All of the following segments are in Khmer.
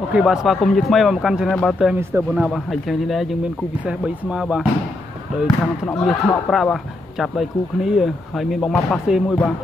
អូខេបាទស្វាគមន៍ជាថ្មីមកកាន់ Channel បាទតើ Mr. Bona បាទហើយថ្ងៃនេះដែរយើងមានគូពិសេស3ស្មើបាទដោយខាងថ្នាក់មាសថ្នាក់ប្រាក់បាទចាប់ដៃគូគ្នាហើយមានបងម៉ាប់ប៉ាសេមួយបាទ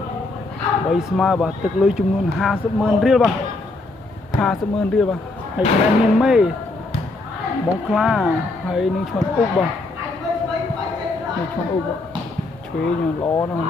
3ស្មើបាទទឹកលុយចំនួន50ម៉ឺនរៀលបាទ50ម៉ឺនរៀលបាទហើយខាងមានមេបងខ្លាហើយនឹងឈ្មោះអ៊ុកបាទនឹងឈ្មោះអ៊ុកបាទឆ្វេងល្អណាស់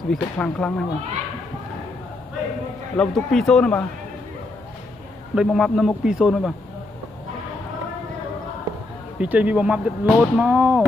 ស្វីគិតខ្លាំងខ្លាំងណាស់បាទឥឡូវបន្ទុក2-0ណាបាទ ដោយបងម៉ាប់នៅមុខ2-0ហ្នឹងបាទពីចេញពីបងម៉ាប់ទៀតលោតមក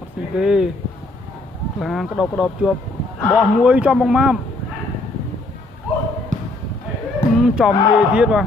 អត់ស៊ីទេខ្លាំងក្តោបក្តោបជាប់បោះមួយចំបងម៉ាប់ចំមេទៀតបាទ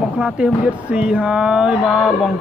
បងខ្លាទៀមទៀតស៊ីហើយបាទបង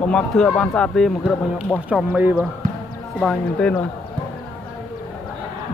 បងម៉ាប់ធ្វើឲ្យបានស្អាតទេមកគ្របខ្ញុំបោះចំមេបាទស្ដាយមែនទេបាទ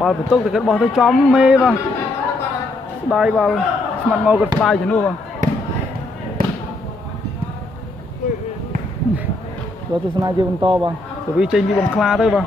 បាល់បន្ទុកតែគាត់បោះទៅចំមេបាទស្ដាយបាល់ ស្មាត់ងោគាត់ស្ដាយជំនួសបាទរកទស្សនាជាបន្តបាទទៅវាចេញពីបង្ខ្លាទៅបាទ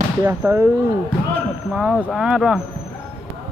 ផ្ទះទៅស្មាត់ខ្មៅស្អាតបាទ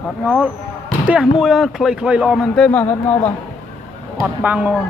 អត់ងល់ផ្ទះមួយខ្លីខ្លីល្អមែនទេបាទអត់ងល់បាទអត់បាំងមក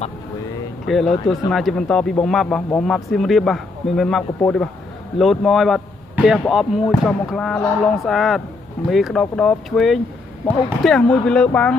បាត់វិញគេឥឡូវទស្សនាជាបន្តពីបងម៉ាប់បាទបងម៉ាប់សៀមរាបបាទមិនមែនម៉ាប់កពតទេបាទលោតមកហើយបាទ ផ្ទះប្រអប់មួយចំមកខ្លាឡងឡងស្អាតមេក្តោបក្តោបឆ្វេងបងអុកផ្ទះមួយពីលើបាំង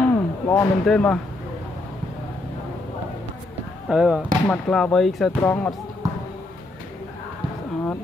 ល្អមែនទែនបាទអើស្មាត់ខ្លាវៃខ្សែត្រង់អត់ស្អាត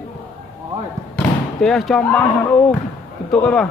ផ្ទះចំបាំងឆ្មាត់អុកបន្ទុកហើយបាទ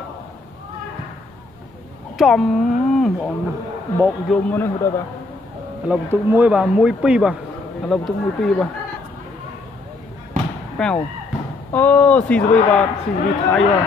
ចំបងបោកយំមកនេះទៅបាទឥឡូវបន្ទុកមួយបាទ1 2បាទឥឡូវបន្ទុក1 2បាទប៉ៅ អូស៊ីស្វីបាទស៊ីស្វីថៃបាទ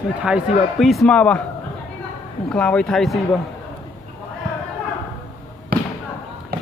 ស៊ីថៃស៊ីបាទពីរស្មើបាទខ្លាវៃថៃស៊ីបាទ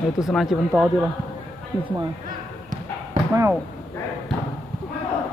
នៅទស្សនាជាបន្តទៀតបាទពីរស្មើមក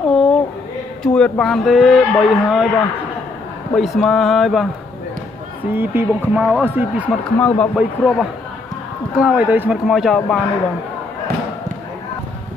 អូជួយអត់បានទេ3ហើយបាទ3ស្មើហើយបាទស៊ីពីបងខ្មៅស៊ីពីស្មាត់ខ្មៅបាទ3គ្រាប់បាទខ្លាវៃទៅស្មាត់ខ្មៅចោលបានទេបាទ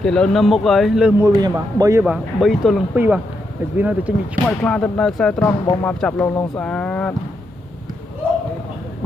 គេលើនៅមុខហើយលើសមួយវិញបាទ3ទេបាទ3ទល់នឹង2បាទតែវានៅតែចេញពីឆ្មៃខ្លាទៅនៅខ្សែត្រង់បងមកចាប់ឡងឡងស្អាត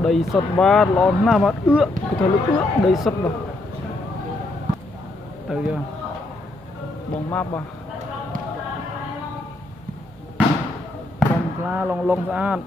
ដីសុតបាទល្អណាស់បាទអឺគេធ្វើលើកអឺដីសុតបាទទៅយកបងមកបាទបងខ្លាឡងឡងស្អាត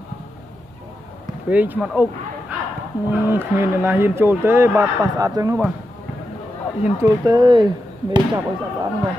ពេលឆ្មាត់អុកគ្មានអ្នកណាហ៊ានចូលទេបាទប៉ះស្អាតចឹងនោះបាទអត់ហ៊ានចូលទេ មេចាប់ឲ្យស្អាតស្អាតហ្នឹង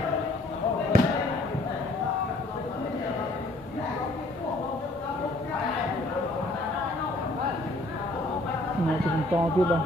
មកទៅបន្តទៀតបាទ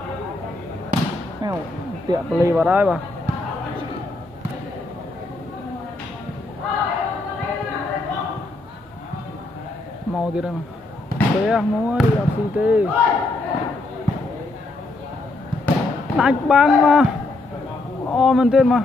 ហៅតាក់ប្លេបាត់ហើយ ល្អមែនទេមក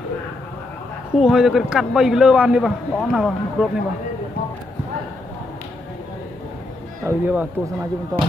គូឲ្យទៅគាត់កាត់បីពីលើបាននេះបាទល្អណាស់បាទគ្រប់នេះបាទទៅទៀតបាទទស្សនាជាបន្តមក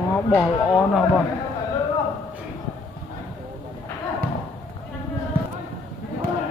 មកបោះល្អណាស់បាទ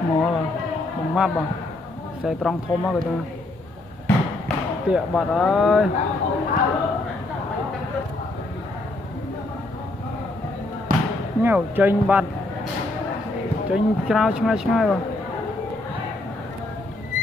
មកបាទបំមាប់បាទខ្សែត្រង់ធំមកគាត់ទៅទាក់បាត់ហើយ ញ៉ៅចេញបាត់ចេញច្រាវឆ្ងាយឆ្ងាយបាទ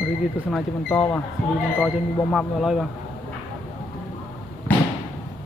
រីវិវទស្សនាជាបន្តបាទរីបន្តចេញពីបងម៉ាប់នៅឡើយបាទ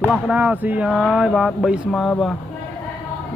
លោះកដាលស៊ីហើយបាទ3ស្មើបាទ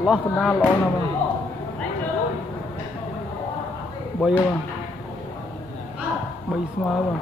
លោះកដាលល្អណាស់បាទ3បាទ3ស្មើបាទ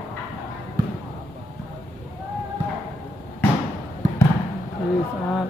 គឺស្អាត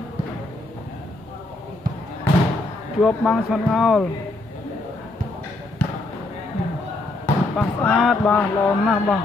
ជាប់បាំងស្មាត់ងោលបាទស្អាតបាទល្អណាស់បាទ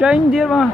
ចេញទៀតបាទ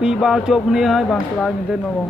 ពីរបាល់ជាប់គ្នាហើយបាទស្ដាយមែនទេបង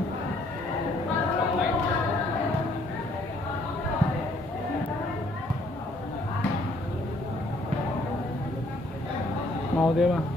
មកទៀតបាទ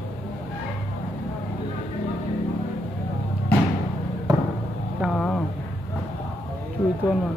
ជួយទន់បាទ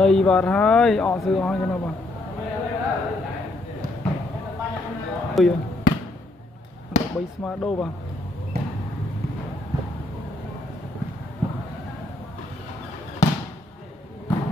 ដីបាត់ហើយអត់សឺអស់ហើយចឹងបាទអុយបីស្មើដូរបាទ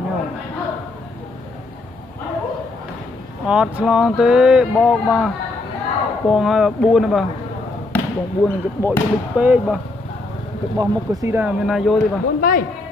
ញ៉ោអត់ឆ្លងទេបោកបាទបងហើយ4ណាបាទបង4នឹងគេបោកយលិចពេកបាទគេបោះមុខក៏ស៊ីដែរមានណាយកទេបាទ4 3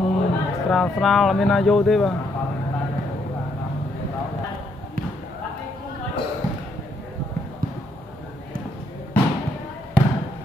អឺ ស្រាលស្រាលអត់មានណាយកទេបាទ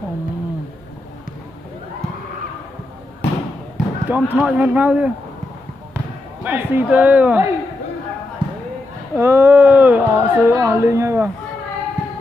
អឺចំថ្នាក់មិនមកទេអត់ស៊ីទេបាទអឺអត់សើអស់លេងហើយបាទ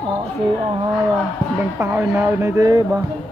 អត់សើអស់ហើយបាទមិនប៉ះឲ្យណាឲ្យនេះទេបាទ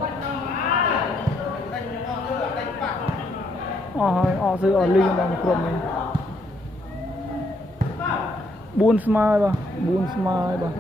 អស់ហើយអត់សើអស់លេងដល់គ្រប់នេះ4ស្មើហើយបាទ4ស្មើហើយបាទ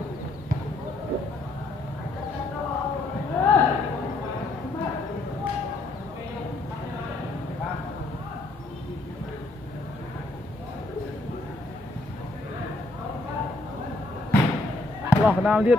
ឡោះកណ្ដាលទៀត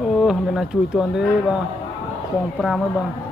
អូមានណាជួយទាន់ទេបាទពង5ហើយបាទ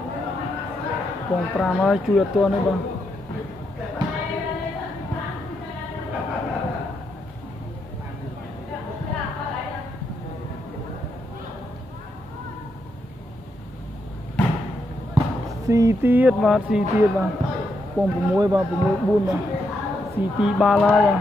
ពង5ហើយជួយអត់ទាន់ទេបាទស៊ីទៀតបាទស៊ីទៀតបាទពង6បាទ6 4បាទស៊ីទីបាល់ហើយបាទ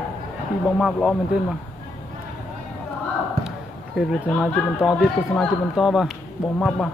ទីបងម៉ាប់ល្អមែនទែនបាទគេរចនាជាបន្តទៀតទស្សនាជាបន្តបាទបងម៉ាប់បាទ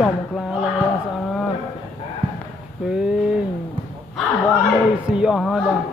ចំខ្លាឡើងរងស្អាតវិញបងមួយស៊ីអស់ហើយបាទ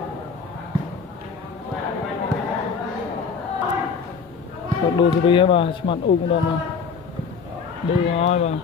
ក៏ដូរទៅវិញហើយបាទឆ្មាត់អ៊ុកម្ដងបាទដូរហើយបាទ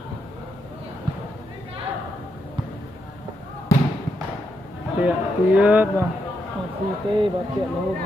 ទៀតទៀតបាទអត់ស៊ីទេបាទទៀតរហូត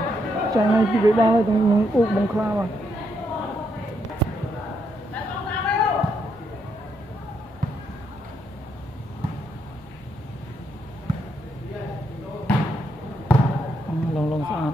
ចង់ឲ្យពីវាដល់ទៅនឹងអ៊ុកបងខ្លាបាទ ឡងឡងស្អាត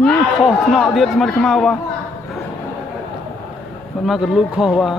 អឺខុសថ្នាក់ទៀតស្មាត់ខ្មៅវ៉ាមិនមកក៏លូបខុសវ៉ា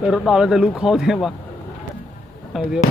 ក៏រត់ដល់ទៅលូបខុសទៀតវ៉ាហើយទៀត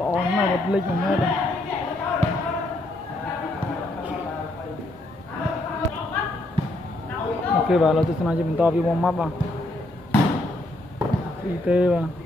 ល្អណាស់វត្តលិចមិនមែនទេអូខេបាទឥឡូវទស្សនាជាបន្តវាមកម៉ាប់បាទពីទេបាទ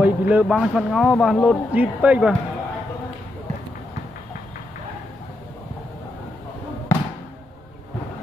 បីពីលើបាំងឆ្មាត់ងោបាទលោតយឺតពេកបាទ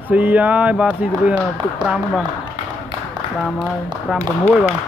ស៊ីហើយបាទស៊ីទៅវិញទុក5ហើយបាទ5ហើយ5 6បាទ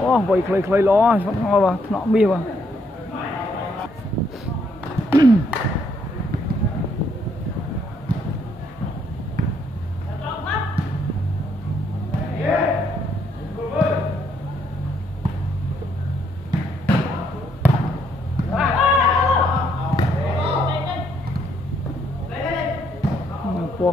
អូវៃខ្លីៗល្អឆ្មាត់ងោបាទថ្នាក់មាសបាទ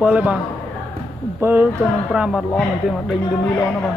7ទេបាទ7ទៅនឹង5បាទល្អមែនទេបាទដេញទៅមីល្អណាស់បាទ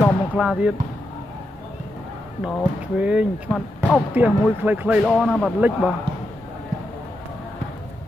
ចំមកខ្លាទៀតដល់ឆ្វេងឆ្មាត់អោបទៀសមួយខ្លីៗល្អណាស់បាទលិចបាទ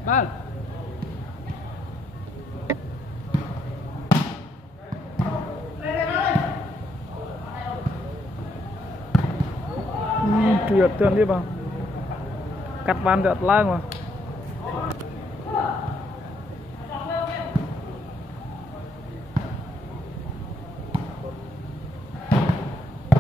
បាទ យអត់ទាន់ទៀតបាទកាត់បានទៅអត់ឡើងបាទ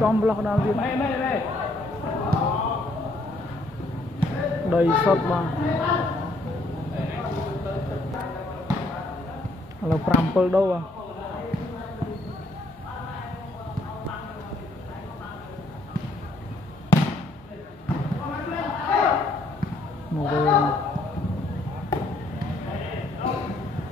ចំប្លោះដល់ទៀតមេមេមេដីសុតបាទឥឡូវ5 7ដូវបាទ មកវិញ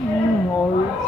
អឺងល់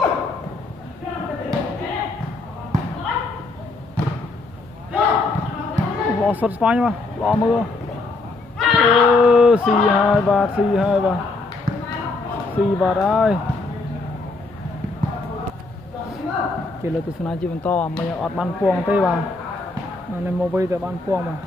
ល្អសុតស្បាញ់បាទល្អមើលអឺស៊ីហើយបាទស៊ីហើយបាទស៊ីបាទហើយជាលើទស្សនាជាបន្តអាមិនអត់បានពងទេបាទនៅមកវិញតែបានពងបាទ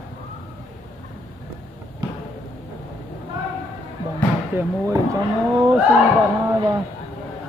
បងមកផ្ទះមួយចាំអូស៊ីបាទហើយបាទ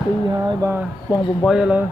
ស៊ីហើយបាទពង8ឥឡូវ8ឥឡូវ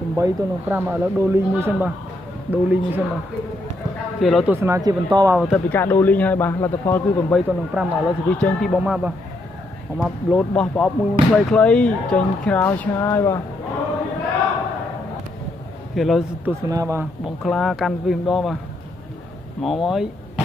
8ទៅនឹង5ឥឡូវដូរលីងមួយសិនបាទដូរលីងមួយសិនបាទ ជាឥឡូវទស្សនាជាបន្តបាទបន្ទាប់ពីការដូរលីងហើយបាទលទ្ធផលគឺ8ទៅនឹង5ឥឡូវសេវីចេញពីបងម៉ាប់បាទបងម៉ាប់លោតបោះប្រអប់មួយមួយខ្លីៗចេញក្រៅឆ្ងាយបាទគេឥឡូវទស្សនាបាទបងខ្លាកាន់ពីម្ដងបាទមកហើយ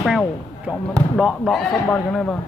ប៉ាវចំដកដកសុតបាទខាងនេះបាទ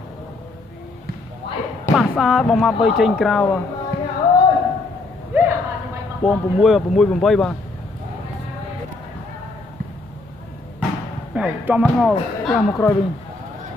ប៉ះស្អាតបងម៉ាប់ទៅចេញក្រៅបាទពង6 6 8បាទ ណែចំអត់មកផ្ទះមកក្រោយវិញ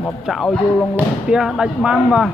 មកចាក់ឲ្យចូលឡងឡងផ្ទះដាច់ម៉ាំងបាទ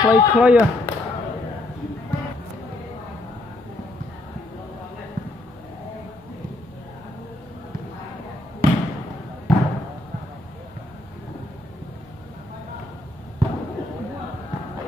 ខ្លីខ្លីហ៎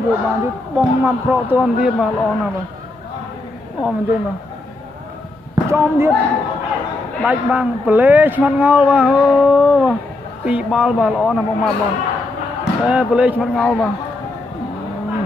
យកបានទៀតបងមកប្រក់ទាន់ទៀតបាទល្អណាស់បាទល្អមែនទេបាទចំទៀត ដាច់បាំងប្លេឆ្មាត់ងោលបាទអូពីរបាល់បាទល្អណាស់បងមកបងតែប្លេឆ្មាត់ងោលបាទអឺ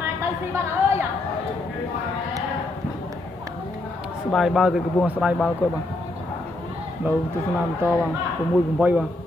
ម៉ែទៅស៊ីបាត់អើយស្ដាយបាល់ទៅកំពុងស្ដាយបាល់គាត់បាទនៅទស្សនាបន្តបាទ6 8បាទ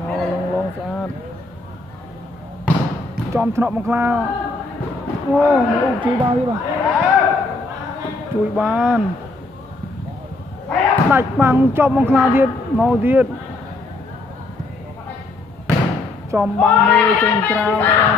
ណៅឡងឡងស្អាត ចំថ្នាក់មកខ្លាអូមកអ៊ុជួយបានទៀតបាទជួយបានដាច់បាំងចប់មកខ្លាទៀតមកទៀតចំបាំងមួយចេញក្រៅបាទ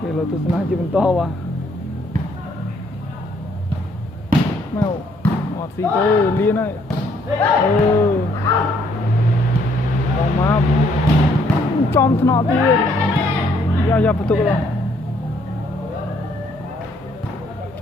គេលើទស្សនាជាបន្តបាទមកអត់ស៊ីទេលៀនហើយអឺបងមក ចំថ្នាក់ទៀតយ៉ាយ៉ាបន្ទុកបាទ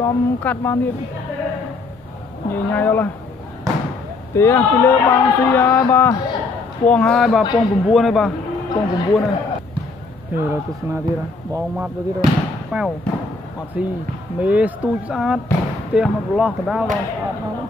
ចំកាត់បានទៀតញ៉ៃញ៉ៃដល់ឡាទៀពីលើបាំងស៊ីហើយបាទពងហើយបាទពង9ហើយបាទពង9ហើយទេរកទស្សនាទៀតហ៎បងម៉ាត់ទៅទៀតប៉ៅអត់ស៊ីមេស្ទូចស្អាតផ្ទះមកប្រឡោះកណ្ដាលបាទស្អាតណាស់បាទ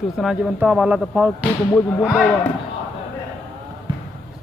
ទស្សនាជាបន្តបាទលទ្ធផលគឺ6 9ទៅបាទស្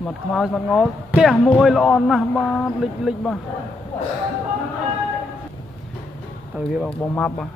មាត់ខ្មៅស្មាត់ងល់ផ្ទះមួយល្អណាស់បាទលិចលិចបាទទៅទៀតបាទបងម៉ាប់បាទ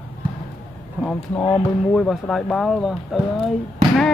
ថ្នមថ្នមមួយមួយបាទស្ដាយបាល់បាទទៅហើយណែ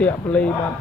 តាក់ប្លេបាទ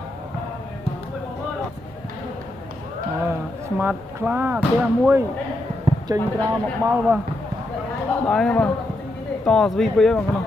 អើស្មាត់ខ្លាផ្ទះមួយចេញក្រៅមកបាល់បាទដែរបាទតស្វីពេកហ្នឹងក្នុង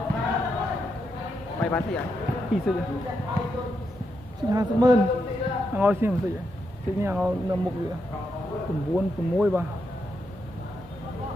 បាយបានទីអត់ពីសិចសិច 50ម៉ឺនអងឲ្យសៀងសិចសិចនេះអងឲ្យនៅមុខវា9 6បាទ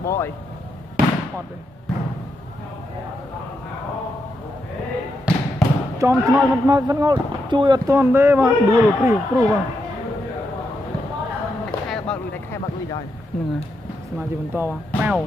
បអីអត់ទេចំថ្នាក់មិនមកមិនងល់ជួយអត់ទាន់ទេបាទដួលព្រីព្រុសបាទខែបើកលុយដែរខែបើកលុយដែរហ្នឹងហើយស្មារតីបន្តបាទប៉ាវ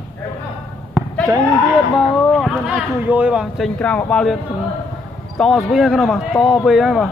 ចេញទៀតបាទអូអត់មានអាចជួយយកទេបាទចេញក្រៅមកបាល់ទៀតតស្វីហ្នឹងបាទតពេកហើយបាទ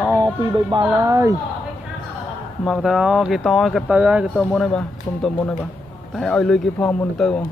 តពីរបីបាល់ហើយមកទៅគេតគេទៅហើយគេទៅមុនហើយបាទសុំទៅមុនហើយបាទតែឲ្យលុយគេផងមុនទៅបង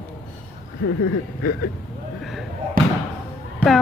តៅ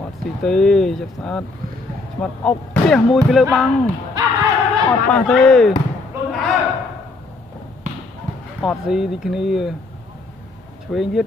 អត់ស៊ីទេចិត្តស្អាតស្មាត់អុកផ្ទះមួយពីលើបាំងអត់ប៉ះទេអត់ស៊ីទីគ្នាឆ្វេងទៀត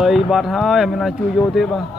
ដីបាត់ហើយអត់មានណាជួយយកទេបាទ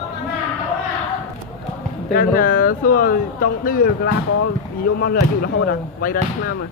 តែចាំមករកសួរចង់ឌឺកន្លះកយកមកលើអាយុរហូតដល់800ឆ្នាំហ៎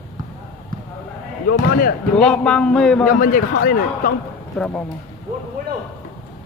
យកមកនេះលោះបាំងមេបាទខ្ញុំមិនចេះកុហកទេនេះចង់ប្រាប់បងមក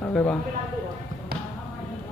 តើគេបាទ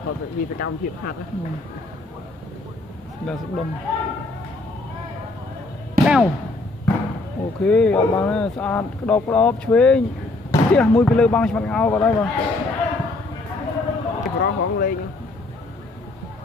គាត់វិសកម្មភាពហាត់ណាស្ដល់សុខដុំកៅអូខេអត់បានទេស្អាតក្តោបក្តោបឆ្វេងផ្ទះមួយពីលើបាំងឆ្មាត់ងោបាត់ហើយបាទប្រងហងលេងតើ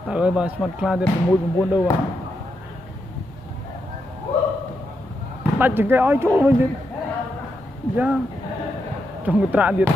ហើយបាទឆ្មាត់ខ្លាទៀត6 9ដូវបាទដាច់ចង្កេះឲ្យចូលវិញទៀតយ៉ាចង់កត្រាក់ទៀត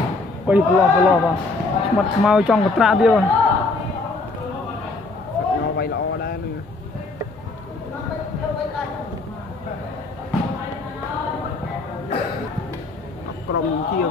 បីប្រឡោះប្រឡោះបាទឆ្មាត់ខ្មៅចង់កត្រាក់ទៀតបាទងវាយល្អដែរហ្នឹងអត់ក្រុមជាង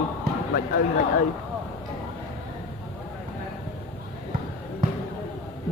ដាច់អីដាច់អី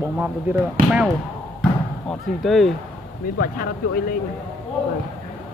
បងមកទៅទៀតម៉ៅអត់ស៊ីទេមានបាច់ឆាត់អត់ជួយអីលេង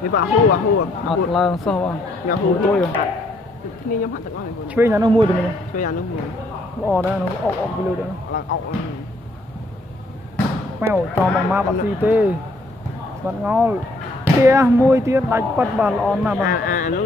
មានបាក់ហូអាហូអត់ឡើងសោះបាទញ៉ាំហូទួយគ្នាខ្ញុំហាត់ទាំងអស់ហ្នឹងឆ្វេងអានោះមួយទៅនេះជួយអានោះមួយល្អដែរនោះអុកអុកពីលើដែរឡើងអុកម៉ៅចំបងមកអត់ស៊ីទេបាត់ងោលផ្ទះមួយទៀតដាច់ប៉ិតបាទល្អណាស់បាអាទអានោះ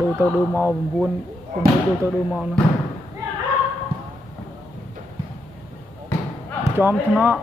ដូរទៅដូរមក9 9ដូរទៅដូរមកណាចំថ្នាក់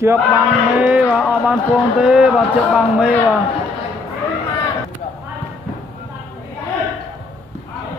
ជាប់បាំងមេបាទអត់បានពងទេបាទជាប់បាំងមេបាទ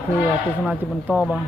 គឺទស្សនាជាបន្តបាទ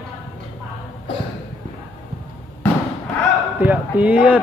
តាក់ទៀត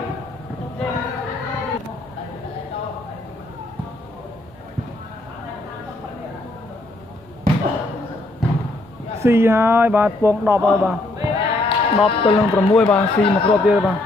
ស៊ីហើយបាទពង10ហើយបាទ10ទៅនឹង6បាទស៊ីមកគ្រាប់ទៀតបាទ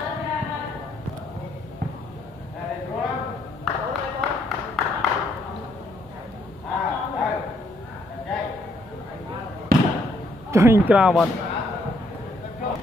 ចាញ់ក្រៅបាទ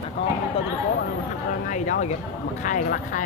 អាកងទៅទៅកោហាត់ថ្ងៃដល់គេមួយខែកន្លះខែ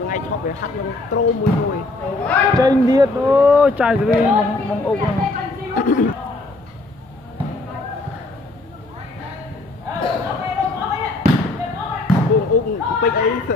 ថ្ងៃឈប់វាហាត់នឹងត្រូមមួយមួយចេញទៀតអូចាយស្វីបងបងអុកហ្នឹង ពងអ៊ុកពេ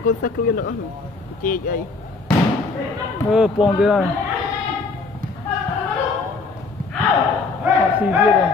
កអីសឹកកូនសិស្សគ្រួនទាំងអស់ជែកអីអឺពងទៀតហើយអត់ស៊ីទៀតហើយ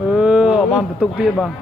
អឺអត់បានបន្ទុកទៀតបាទ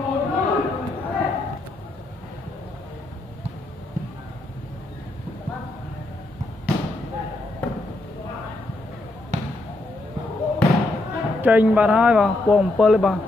ចេញបាត់ហើយបាទពង7ទេបាទ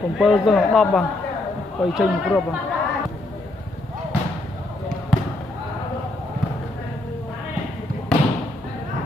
7ទៅនឹង10បាទបើចេញគ្រប់បាទ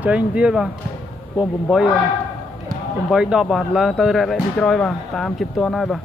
ចេញទៀតបាទពង8បាទ8 10បាទឡើងទៅរ៉ែរ៉ែពីក្រោយបាទតាមចិត្តតនហើយបាទ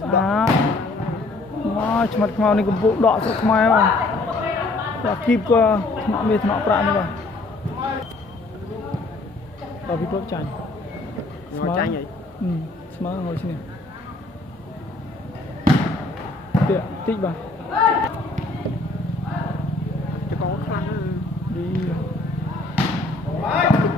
ស្អាតមកឆ្មាត់ខ្មៅនេះកំពុងដកស្រុកខ្មែរបាទបាទគីបក៏ថ្នាក់មេថ្នាក់ប្រាក់នេះបាទ ដល់ពីគ្រប់ចាញ់ងចាញ់អីអឺស្មើហើយឈ្នះទៀតតិចបាទចកខ្លាំងឌី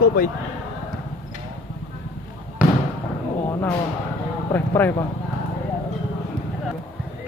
គប់អីអូណាស់ប្រេះប្រេះបាទ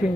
គិ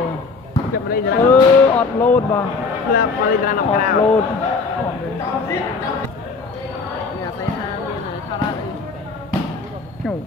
ង គិងខោគិតកយមកអាចកនៅទីនេះទៅអត់ដឹងលៀនហើយចាប់បរិយាអឺអត់លោតបាទផ្លាប់បរិយានៅអក្រៅត់លោតអត់ទេនេះអាស័យហាមានខរ៉ាអីចុះ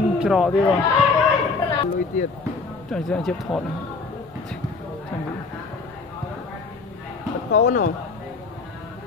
ច្រកទៀតបាទលុយទៀតចាញ់ចាញ់ជិបថតណាចាញ់បតូនហ៎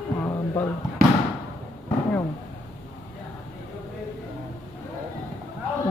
អអំបិលញ៉ំ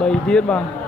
ដីទៀតបាទ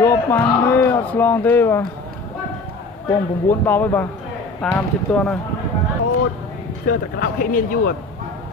ជាប់បាំងទេអត់ឆ្លងទេបាទពង9 10ហើយបាទតាមចិត្តតនហើយអូជឿតែក្រៅខេមានយូរ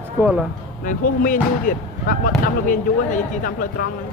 ស្គាល់ហ៎នៅហុសមានយូរទៀតបាក់បត់ចាំលើមានយូរតែយើងជិះតាមផ្លូវត្រង់ហ្នឹង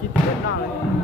ជិះទៅដល់ហើយ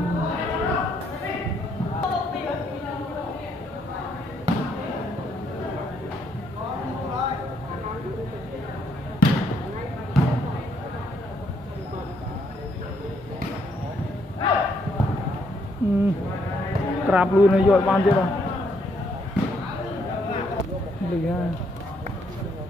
ក្រាបលួនឲ្យយកបានទៀតបាទលឺហើយ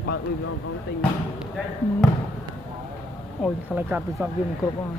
បើកអ៊ុយឡងកងទិញអូយខ្លាចកាត់ទូរស័ព្ទវាមិនគ្រប់ហ្នឹង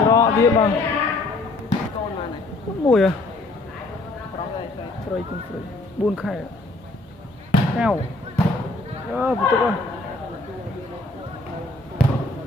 ច្រកទៀតបាទកូនមកណាមួយហ៎ប្រងហើយស្អីស្រីគុំស្រី4ខែកែវអើបន្ទុកអើយ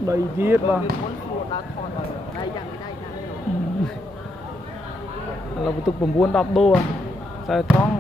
ដីទៀតបាទវាមុនស្រួលដើរថតដល់ដៃយ៉ាងដៃ យ៉ាងឥឡូវបន្ទុក9 10ដួខ្សែត្រង់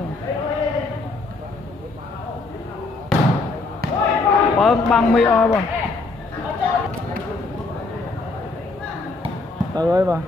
បើកបាំងមេអស់បាទទៅហើយបាទ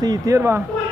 ស៊ីទៀតបាទ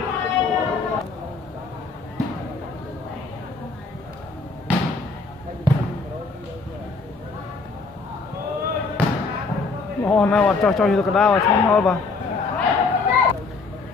ល្អណាស់អត់ចោះចោះទៅកណ្ដាលឆ្ងាញ់ហើយបាទ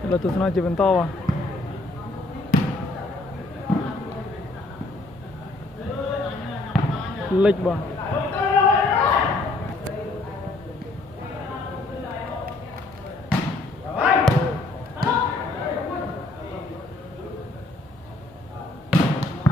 ឥឡូវទស្សនាជាបន្តបាទលិចបាទ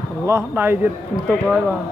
កន្លោះដៃទៀតបន្ទុកហើយបាទ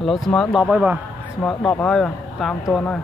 ឥឡូវស្មើ10ហើយបាទ ស្មើ10ហើយបាទតាមតនហើយ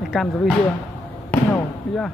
នេះកាន់សវិសទៀតបាទណូយ៉ា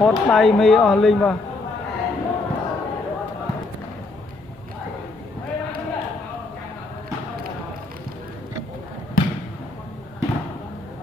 ហត់ដៃមេអស់លេងបាទ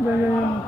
យ៉ាយ៉ាយ៉ា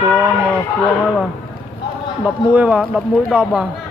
គួងគួងហើយបាទ11បាទ11 10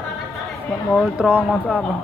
បាទបាត់ងល់ត្រង់មកស្អាតបាទ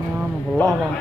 ណាមកប្រឡោះបាទ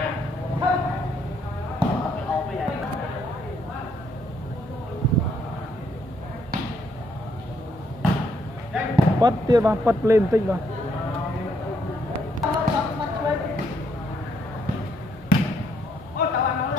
ប៉ាត់ទៀតបាទប៉ាត់ភ្លេងបន្តិចបាទ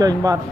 ចេញបាត់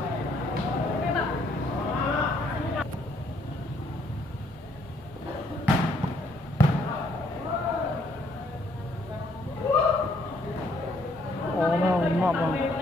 អូណូមកបាទ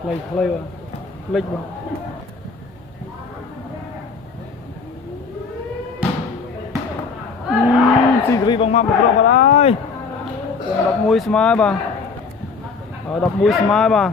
ផ្លេចផ្លេចបាទផ្លេចបាទអឺស៊ីសេរីបងមកមកក្រោកបាត់ហើយ11ស្មើបាទអឺ11ស្មើបាទ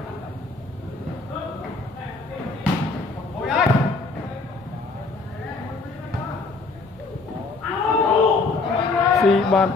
ស៊ីបាត់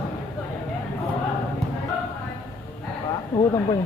អូតំពេញ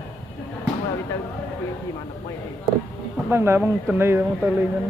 មើលវាទៅវាពីមក13អី អត់ ដឹងដែរបងតនីបងទៅលេងហ្នឹង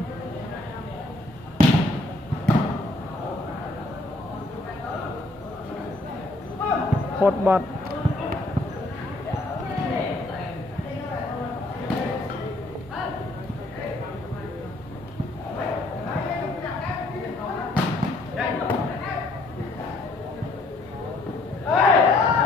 ផុតបាត់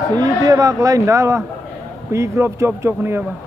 ស៊ីទៀតបាទកន្លែងដែរបាទពីរគ្រាប់ជាប់ជាប់គ្នាបាទ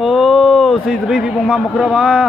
អូ ស៊ីសេរីពីបងមកមកគ្រាប់ហើយ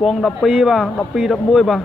ពង12បាទ12 11បាទ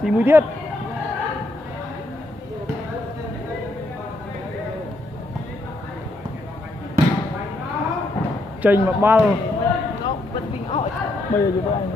ស៊ីមួយទៀតចេញមកបាល់លោកវិតវិញអស់បីឲ្យយកអញ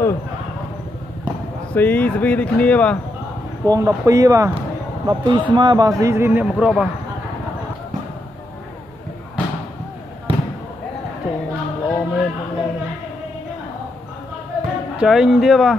អឺស៊ីស្វីដូចគ្នាបាទពង12បាទ 12ស្មើបាទស៊ីស្វីនេះមកគ្រាប់បាទចេញល្អមែនផងឡើយចេញទៀតបាទ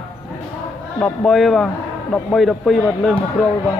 13បាទ13 12បាទលើសមកគ្រាប់បាទ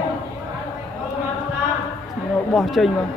បោះចេញបាទ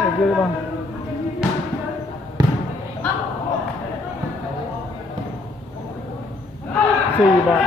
អូយបងស៊ីបាទ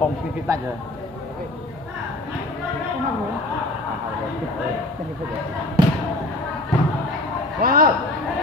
បងពីពីដាច់ហើយវ៉ា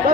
ទៅ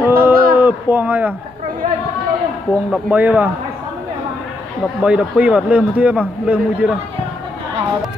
អឺ ពងហើយបាទពង13ហើយបាទ13 12បាទលើសមួយទៀតបាទលើសមួយទៀតបាទ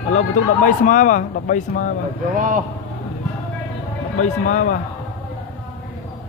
ឥឡូវបន្ទុក13ស្មើបាទ13ស្មើបាទទៅមក13ស្មើបាទ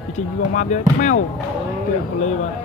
ពីជិះវងមកទៀតម៉ៅទៀតប្លេបាទ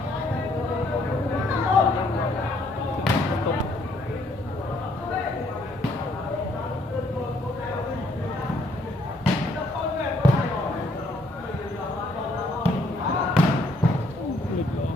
លិចល្អ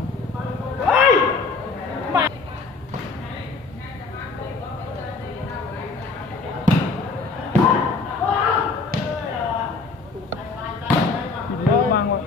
ពីលើបាំងបាទ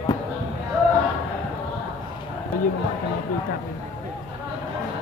ហើយយើងមកតាមពីកាត់វិញ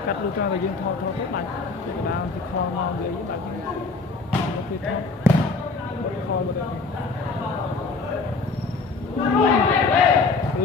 កាត់លុះត្រង់តែយើងថតថតទៅដាច់ពីកណ្ដាលពីខមកលេងដាច់យើងមកពីថតបត់ខមកដ ល់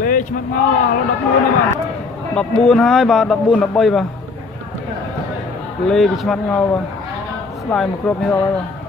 លេឆ្មាត់មកឥឡូវ14ហើយបាទ14ហើយបាទ14 13បាទលេវាឆ្មាត់ងោបាទស្ដាយមកគ្រប់នេះដល់ហើយបាទ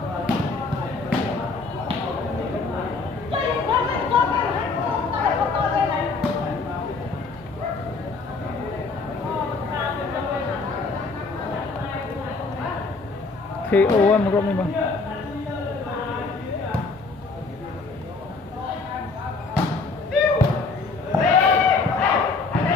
KO ហ្នឹងមកគ្រប់នេះបាទ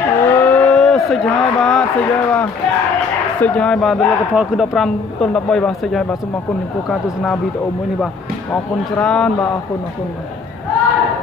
អឺសិចហើយបាទសិចហើយបាទសិចហើយបាទលទ្ធផលគឺ15តុន13បាទសិចហើយបាទសូមអរគុណចំពោះការទស្សនាវីដេអូមួយនេះបាទអរគុណច្រើនបាទអរគុណអរគុណបាទ